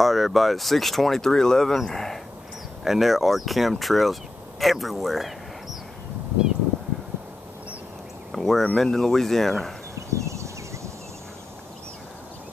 Alright everybody, 62311 and there are chemtrails everywhere. And we're in Minden, Louisiana.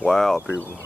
Wow, people.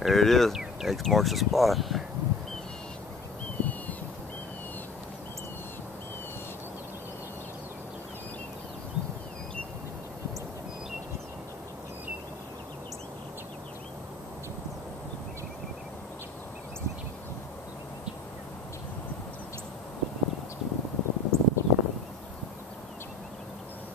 There it is. X marks the spot.